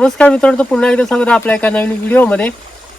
नमस्कार मित्रांनो पुन्हा एकदा स्वागत आपल्या एका नवीन व्हिडिओमध्ये.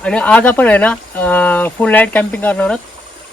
आणि आज आपण आहे ना फुल नाईट कॅम्पिंग करणार आहोत.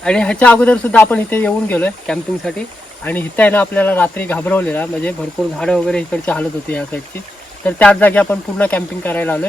आणि ह्याच्या अगोदर सुद्धा आपण इथे येऊन गेलो आहे कॅम्पिंगसाठी आणि इथं आहे ना आपल्याला रात्री घाबरवलेला म्हणजे भरपूर झाडं वगैरे इकडची हालत होती या साईडची तर त्याच जागी आपण पूर्ण कॅम्पिंग करायला आलो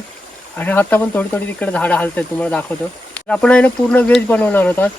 आणि आता पण थोडी थोडी तिकडे झाडं हालत आहेत तुम्हाला दाखवतो. तर आपण आहे ना पूर्ण वेज बनवणार आहोत आज.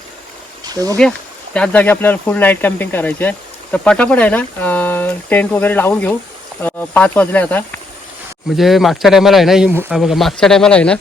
तर बघूया त्याच जागी आपल्याला फुल नाईट कॅम्पिंग करायची आहे तर पटापट आहे ना टेंट वगैरे लावून घेऊ. पाच वाजले आता. म्हणजे मागच्या टायमाला आहे ना ही बघा मागच्या टायमाला आहे ना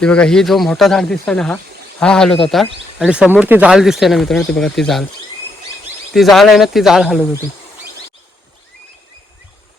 ती बघा ही जो मोठा झाड दिसतोय ना हा हा हालत होता. आणि समोर ती जाळ दिसते ना मित्रांनो ती बघा ती जाळ ती जाळ आहे ना ती जाळ हलत होती.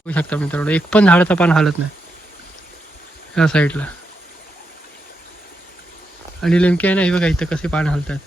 बघू शकता मित्रांनो एक पण झाडाचा पान हालत नाही. या साईडला आणि नेमके आहे ना हे बघा इथं कसे पान हलतात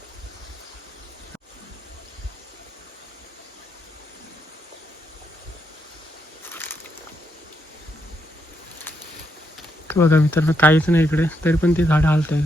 बघा मित्र काहीच नाही इकडे. तरी पण ती झाडं हालत आहे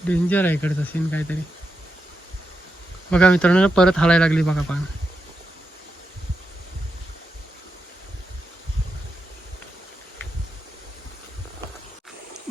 डेंजर आहे इकडचा सीन काहीतरी. बघा मित्रांनो परत हालायला लागली बघा पान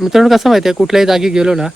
मित्रांनो कसं माहिती आहे कुठल्याही जागी गेलो ना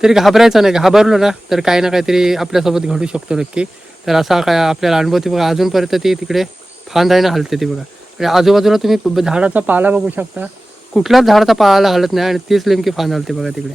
तरी घाबरायचं नाही. घाबरलो ना तर काही ना काहीतरी आपल्यासोबत घडू शकतो नक्की. तर असा काय आपल्याला अनुभव ती बघा. अजूनपर्यंत ती तिकडे फांद आहे ना हलते ती बघा. आणि आजूबाजूला तुम्ही झाडाचा पाला बघू शकता. कुठलाच झाडाचा पाला हलत नाही आणि तीच नेमकी फांद हलते बघा तिकडे.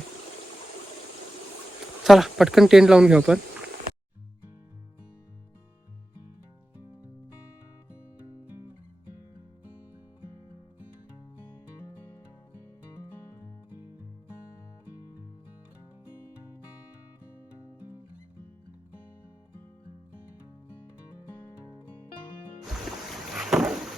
चला पटकन टेंट लावून घेऊ आपण.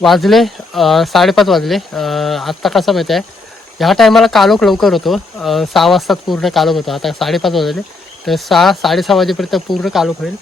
वाजले साडेपाच वाजले. आत्ता कसं माहिती आहे? ह्या टायमाला कालोख लवकर होतो. सहा वाजताच पूर्ण कालोख होतो. आता साडेपाच वाजले. तर सहा साडेसहा वाजेपर्यंत पूर्ण कालोख होईल.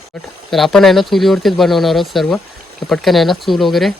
तर आपण आहे ना चुलीवरतीच बनवणार आहोत सर्व. तर पटकन आहे ना चूल वगैरे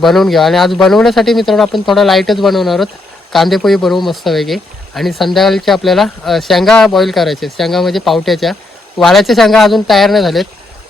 बनवून घ्या आणि आज बनवण्यासाठी मित्रांनो आपण थोडा लाईटच बनवणार आहोत. कांदेपोळी बनवू मस्त वेगळे आणि संध्याकाळची आपल्याला शेंगा बॉईल करायचे. शेंगा म्हणजे पावट्याच्या. वाळ्याच्या शेंगा अजून तयार नाही झालेत.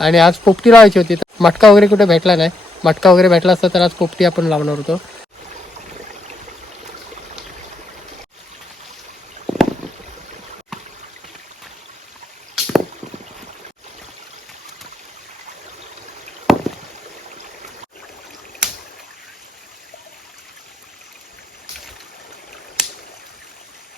आणि आज पोपटी लावायची होती. तर मटका वगैरे कुठे भेटला नाही. मटका वगैरे भेटला असता तर आज पोपटी आपण लावणार होतो.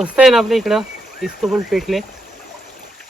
मस्त आहे ना आपल्या इकडं. इस्तो पण पेटले.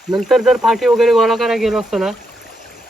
नंतर जर फाटी वगैरे गोळा करायला गेलो असतो ना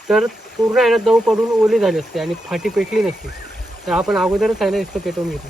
तर पूर्ण आहे ना दव पडून ओली झाली असते आणि फाटी पेटली नसते. तर आपण अगोदरच आहे ना इस्तो पेटवून घेतो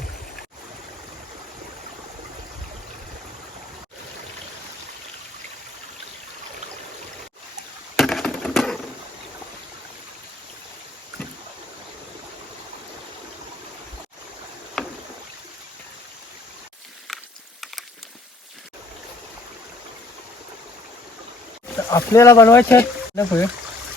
आपल्याला बनवायचे आहेत.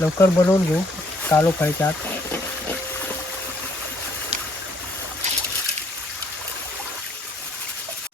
लवकर बनवून घेऊ. कालो खायच्या आत.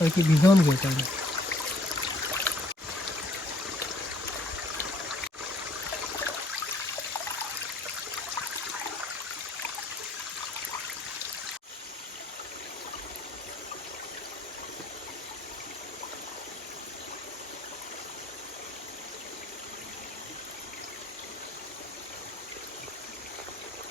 पैकी भिजवून घ्यायचं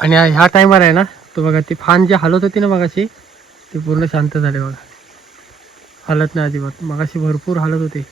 आणि ह्या टायमार आहे ना तो बघा ती फान जी हलत होती ना मगाशी ती पूर्ण शांत झाली बघा. हलत नाही अजिबात. मगाशी भरपूर हलत होती.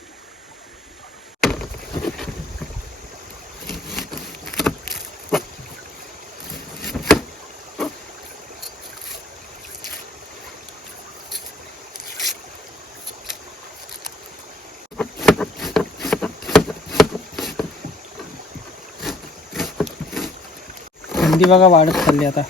बघा वाढत चालली आता.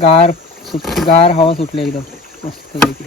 गार सुट गार हवा सुटली एकदम. मस्त पैकी.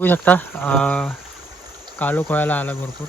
बघू शकता. अं, खोळायला आला भरपूर.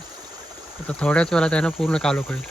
आता थोड्याच वेळात आहे ना पूर्ण कालोख होईल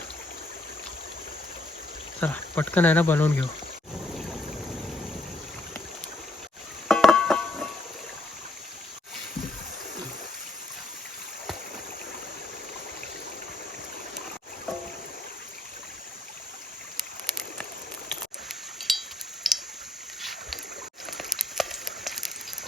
चला पटकन आहे ना बनवून घेऊ.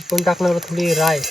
आपण टाकणार थोडी राय.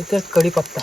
इथे कढीपत्ता.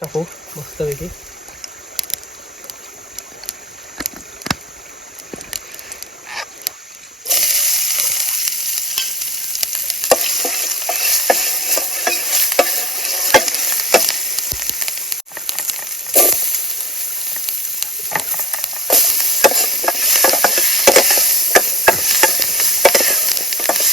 टाकू मस्तपैकी.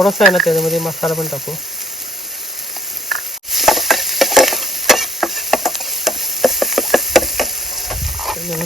थोडंसं आहे ना त्याच्यामध्ये मसाला पण टाकू.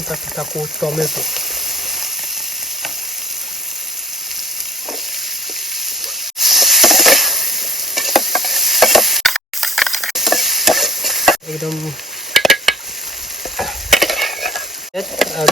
टाकू टाकू टोमॅटो. एकदम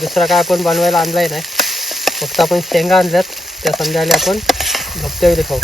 दुसरा काय आपण बनवायला आणलाय नाही. फक्त आपण शेंगा आणल्यात त्या संध्याकाळी आपण भक्त्या वगैरे खाऊ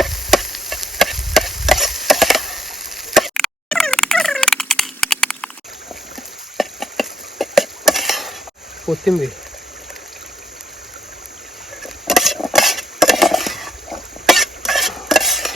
कोथिंबीर.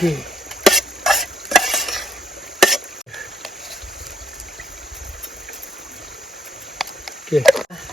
ठीक. ओके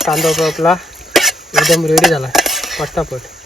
कांदा आपला एकदम रेडी झाला. पटापट.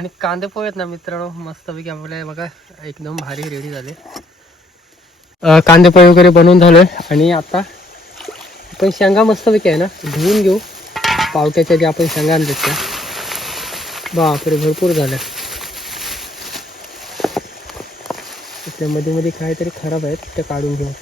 आणि कांदे पोहे आहेत ना मित्रांनो मस्तपैकी आपल्या बघा एकदम भारी रेडी झाले. कांदे पोहे वगैरे बनवून झाले. आणि आता आपण शेंगा मस्तपैकी आहे ना धुवून घेऊ. पावट्याच्या ज्या आपण शेंगा आणतात त्या. बापरे भरपूर झाल्या. त्या मध्ये मध्ये काहीतरी खराब आहेत त्या काढून घेऊ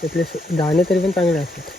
त्यातले दाणे तरी पण चांगले असतात.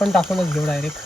पण टाकूनच घेऊ डायरेक्ट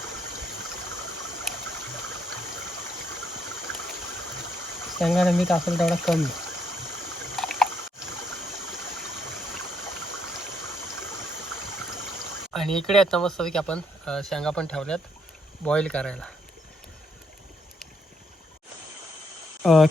शेंगाने मीठ असेल तेवढा कमी. आणि इकडे आता मस्तपैकी आपण शेंगा पण ठेवल्यात बॉईल करायला.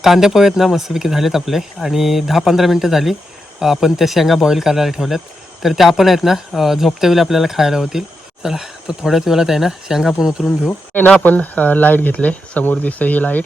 कांदे पोहे आहेत ना मस्तपैकी झालेत आपले. आणि दहा पंधरा मिनटं झाली आपण त्या शेंगा बॉईल करायला ठेवल्यात. तर त्या आपण आहेत ना झोपते वेळी आपल्याला खायला होतील. चला तर थोड्याच वेळात आहे ना शेंगा पण उतरून घेऊ. आहे ना आपण लाइट घेतले. समोर दिसते ही लाइट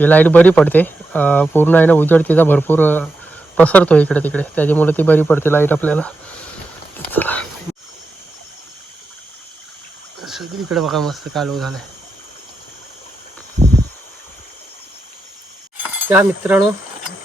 ही लाइट बरी पडते. पूर्ण आहे ना उजेड तिचा भरपूर पसरतो इकडे तिकडे. त्याच्यामुळे ती बरी पडते लाइट आपल्याला. चला. सगळीकडे बघा मस्त कालव झालाय. त्या मित्रांनो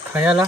खायला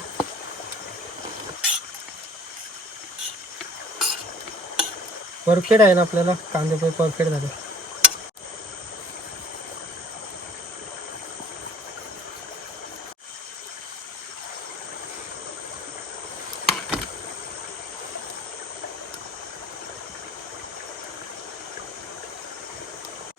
परफेक्ट आहे ना आपल्याला? पोहे परफेक्ट झाले.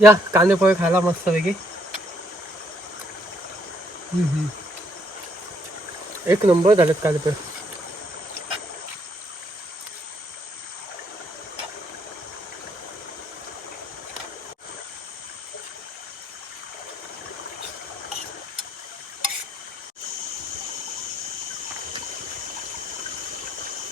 या, कांदे पोहे खायला मस्त पैकी एक नंबर झालेत कांदे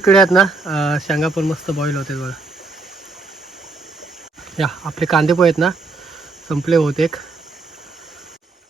तिकडे आहेत ना शेंगा पण मस्त बॉईल होते बघा. या आपले कांदे पोहे आहेत ना संपले होते एक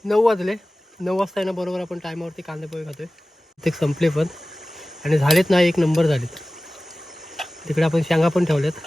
नऊ वाजले नऊ वाजता आहे ना बरोबर आपण टायमावरती कांदे पोहे खातोय. ते संपले पण. आणि झालेत ना एक नंबर झालेत. तिकडे आपण शेंगा पण ठेवल्यात.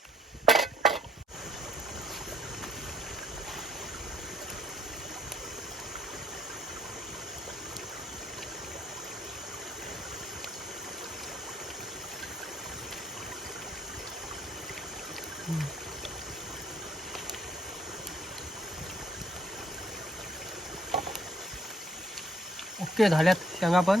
ओके झाल्यात शेंगा पण.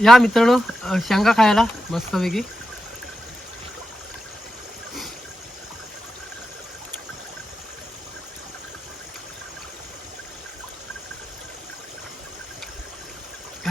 या मित्रांनो शेंगा खायला मस्तपैकी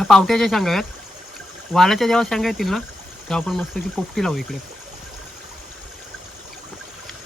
पावट्याच्या शेंगा आहेत वालाच्या जेव्हा शेंगा येतील ना तेव्हा आपण मस्त की पोपटी लावू इकडे.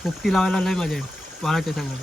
पोपटी लावायला लय मजा येईल वालाच्या शेंगा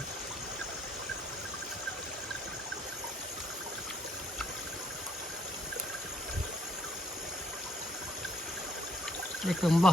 एक नंबर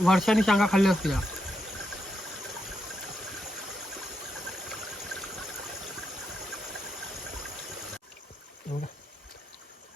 वर्षाने शेंगा खाल्ल्या असतील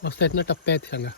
मस्त आहेत ना टप्प्या आहेत शेंगा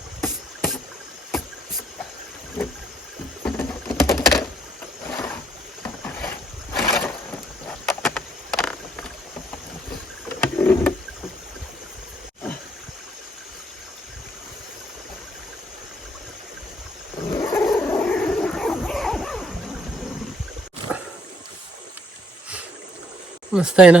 मस्त आहे ना.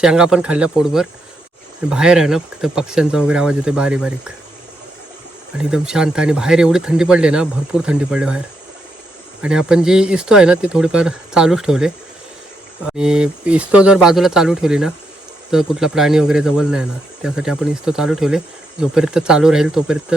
शेंगा पण खाल्ल्या पोटभर. बाहेर आहे ना फक्त पक्ष्यांचा वगैरे आवाज येतो बारीक बारीक. आणि एकदम शांत आणि बाहेर एवढी थंडी पडली ना भरपूर थंडी पडली बाहेर. आणि आपण जी इस्तो आहे ना ते थोडीफार चालूच ठेवले. आणि इस्तो जर बाजूला चालू ठेवली ना तर कुठला प्राणी वगैरे जवळ नाही ना त्यासाठी आपण इस्तो चालू ठेवले. जोपर्यंत चालू राहील तोपर्यंत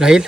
राहील.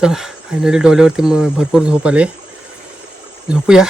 चला फायनली डोल्यावरती मग भरपूर झोप आले. झोपूया.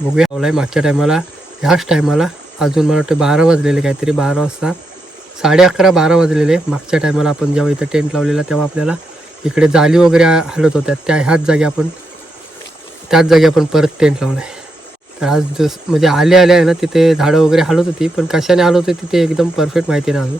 बघूया. आहे मागच्या टायमाला ह्याच टायमाला अजून मला वाटतं बारा वाजलेले काहीतरी बारा वाजता साडे अकरा बारा वाजलेले. मागच्या टायमाला आपण जेव्हा इथं टेंट लावलेला तेव्हा आपल्याला इकडे जाली वगैरे हलत होत्या. त्या ह्याच जागी आपण त्याच जागी आपण परत टेंट लावलाय. तर आज जस म्हणजे आले आले आहे ना तिथे झाडं वगैरे हलत होती पण कशाने हलत होती तिथे एकदम परफेक्ट माहिती नाही अजून.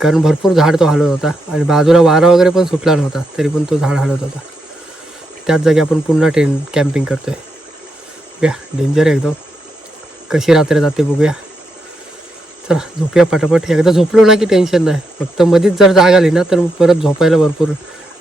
कारण भरपूर झाड तो हलत होता आणि बाजूला वारा वगैरे पण सुटला नव्हता तरी पण तो झाड हलत होता. त्याच जागी आपण पुन्हा टेंट कॅम्पिंग करतोय. बघूया डेंजर आहे एकदम. कशी रात्र जाते बघूया. चला झोपूया पटापट. एकदा झोपलो ना की टेन्शन नाही. फक्त मध्येच जर जाग आली ना तर मग परत झोपायला भरपूर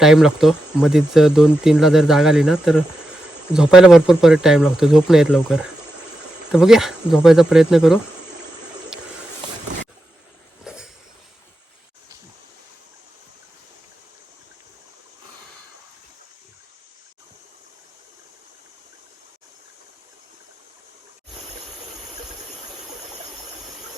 टाईम लागतो. मध्येच जर दोन तीनला जर जाग आली ना तर झोपायला भरपूर परत टाईम लागतो. झोप नाही येत लवकर. तर बघूया झोपायचा प्रयत्न करू.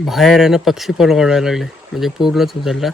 बाहेर आहे ना पक्षी पण ओरडायला लागले. म्हणजे पूर्णच उजळला.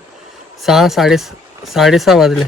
सहा साडे साडेसहा वाजले.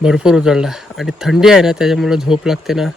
भरपूर उजळला. आणि थंडी आहे ना त्याच्यामुळं झोप लागते ना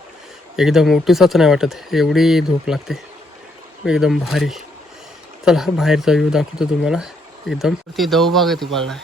एकदम उठूसाच नाही वाटत. एवढी झोप लागते. एकदम भारी. चला बाहेरचा व्ह्यू दाखवतो तुम्हाला. एकदम. ती दव बाग आहे ती पडलाय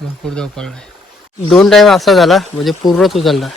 भरपूर दव पडलाय दोन टाईम असा झाला म्हणजे पूर्णच उचलला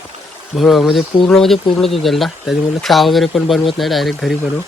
म्हणजे पूर्ण म्हणजे पूर्णच ना त्याच्यामुळे चहा वगैरे पण बनवत नाही डायरेक्ट घरी बनव.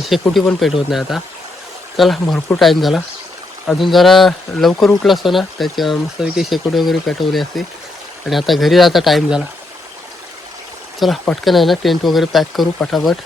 शेकोटी पण पेटवत नाही आता. चला भरपूर टाईम झाला. अजून जरा लवकर उठलं असतो ना त्याच्या मस्तपैकी शेकोटी वगैरे पेटवली असते. आणि आता घरी जाता टाईम झाला. चला पटकन आहे ना टेंट वगैरे पॅक करू पटापट.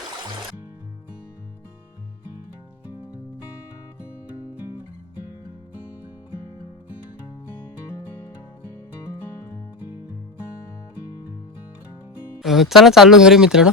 चला चाललो घरी मित्रांनो.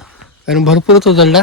कारण भरपूरच उजळला.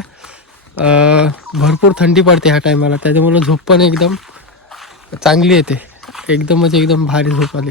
भरपूर थंडी पडते ह्या टायमाला त्याच्यामुळे झोप पण एकदम चांगली येते. एकदम म्हणजे एकदम भारी झोप आली.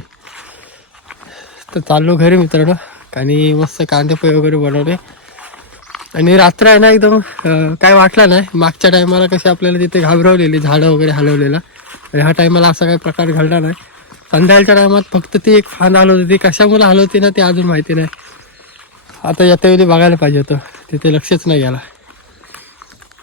तर चाललो घरी मित्रांनो. आणि मस्त कांदे पोहे वगैरे बनवले. आणि रात्र आहे ना एकदम काय वाटलं नाही. मागच्या टायमाला कशी आपल्याला तिथे घाबरवलेली झाडं वगैरे हलवलेला. आणि ह्या टायमाला असा काही प्रकार घडला नाही. संध्याकाळच्या टायमात फक्त ती एक फान हलवते ती कशामुळे हलवते ना ते अजून माहिती नाही. आता येत्या वेळी बघायला पाहिजे होतं. तिथे लक्षच नाही याला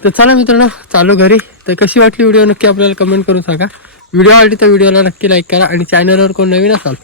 तर चला मित्रांनो चालू घरी. तर कशी वाटली व्हिडिओ नक्की आपल्याला कमेंट करून सांगा. व्हिडिओ आवडली तर व्हिडिओला नक्की लाईक करा आणि चॅनलवर कोण नवीन असाल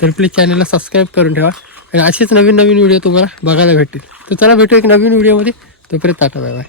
तर प्लीज चॅनलला सबस्क्राईब करून ठेवा. आणि असेच नवीन नवीन व्हिडिओ तुम्हाला बघायला भेटतील. तर चला भेटू एक नवीन व्हिडिओमध्ये. तोपर्यंत टाटा बाय बाय